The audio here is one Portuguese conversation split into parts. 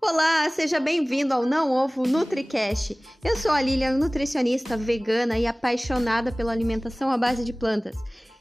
Olá, seja bem-vindo ao Não Ovo NutriCast. Eu sou a Lilian, nutricionista vegana e apaixonada pela alimentação à base de plantas.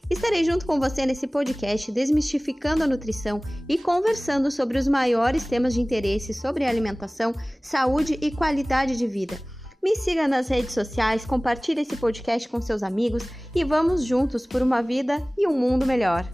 Estarei junto com você nesse podcast desmistificando a nutrição e conversando sobre os maiores temas de interesse sobre alimentação, saúde e qualidade de vida. Me siga nas redes sociais, compartilhe esse podcast com seus amigos e vamos juntos por uma vida e um mundo melhor.